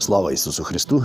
Слава Ісусу Христу!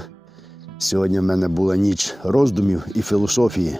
Сьогодні в мене була ніч роздумів і філософії.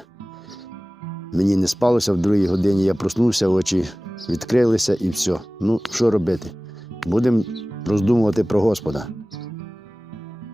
Мені не спалося в другій годині, я проснувся, очі відкрилися і все. Ну, що робити? Будемо роздумувати про Господа.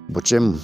Бо чим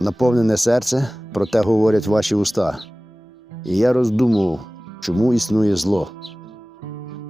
наповнене серце, про те говорять ваші уста. І я роздумував, чому існує зло.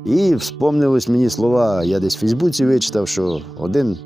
І вспомнились мені слова, я десь в Фейсбуці вичитав, що один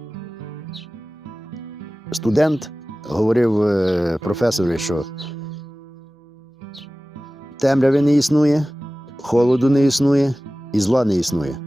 студент говорив е, професору, що темряви не існує, холоду не існує і зла не існує.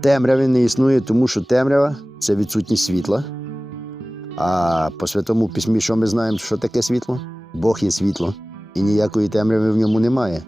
Темряви не існує, тому що темрява це відсутність світла. А по Святому Письмі, що ми знаємо, що таке світло? Бог є світло, і ніякої темряви в ньому немає.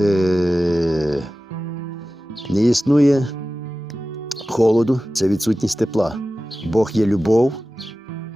Е, не існує холоду це відсутність тепла. Бог є любов,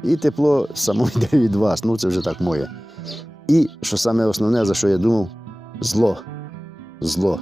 і тепло само йде від вас. Ну, це вже так моє. І що саме основне, за що я думав, зло. Зло.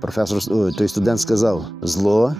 Професор, ой, той студент сказав: зло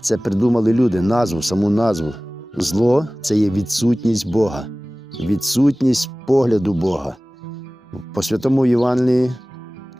це придумали люди, назву, саму назву. Зло це є відсутність Бога, відсутність погляду Бога. По святому Євангелії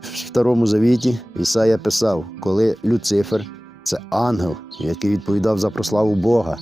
в Старому Завіті Ісая писав, коли Люцифер, це ангел, який відповідав за прославу Бога,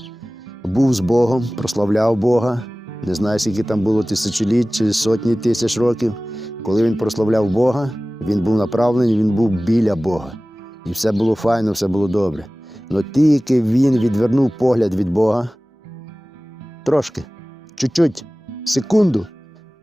був з Богом, прославляв Бога. Не знаю, скільки там було тисячоліть чи сотні тисяч років. Коли він прославляв Бога, він був направлений, він був біля Бога. І все було файно, все було добре. Але тільки він відвернув погляд від Бога, трошки, чуть-чуть, секунду,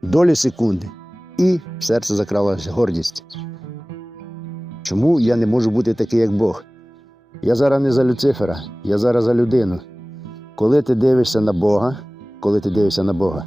долі секунди, і в серце закралася гордість. Чому я не можу бути такий, як Бог? Я зараз не за Люцифера, я зараз за людину. Коли ти дивишся на Бога, коли ти дивишся на Бога,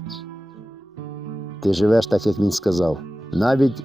ти живеш так, як він сказав. Навіть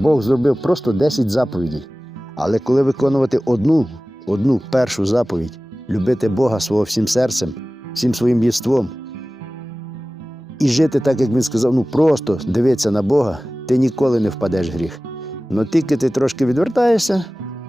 Бог зробив просто 10 заповідей. Але коли виконувати одну, одну першу заповідь, любити Бога свого всім серцем, всім своїм єством, і жити так, як він сказав, ну просто дивитися на Бога, ти ніколи не впадеш в гріх. Но тільки ти трошки відвертаєшся,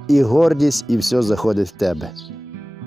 і гордість, і все заходить в тебе.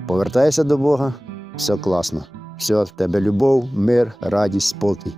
Повертаєшся до Бога, все класно. Все, в тебе любов, мир, радість, спокій.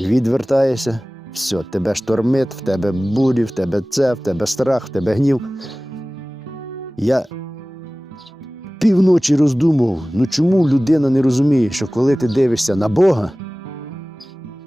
Відвертаєшся, все, тебе штормить, в тебе бурі, в тебе це, в тебе страх, в тебе гнів. Я півночі роздумував, ну чому людина не розуміє, що коли ти дивишся на Бога,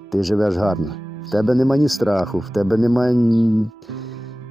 ти живеш гарно. В тебе нема ні страху, в тебе немає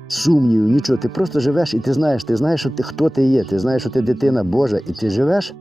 сумнівів, нічого. Ти просто живеш і ти знаєш, ти знаєш, що ти, хто ти є, ти знаєш, що ти дитина Божа, і ти живеш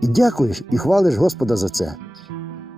і дякуєш, і хвалиш Господа за це.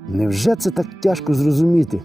Невже це так тяжко зрозуміти?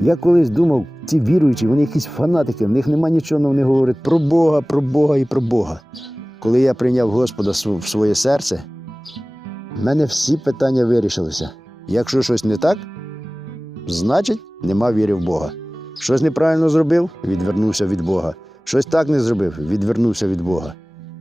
Я колись думав, ці віруючі, вони якісь фанатики, в них нема нічого, але вони говорять про Бога, про Бога і про Бога. Коли я прийняв Господа в своє серце, в мене всі питання вирішилися. Якщо щось не так, значить нема віри в Бога. Щось неправильно зробив, відвернувся від Бога. Щось так не зробив, відвернувся від Бога.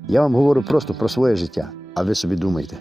Я вам говорю просто про своє життя, а ви собі думайте.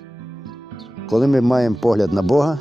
Коли ми маємо погляд на Бога,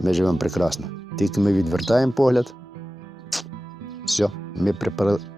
ми живемо прекрасно. Тільки ми відвертаємо погляд, все, ми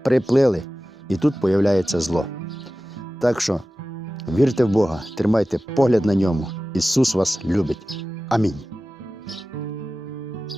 приплили, і тут появляється зло. Так що вірте в Бога, тримайте погляд на ньому. Ісус вас любить. Амінь.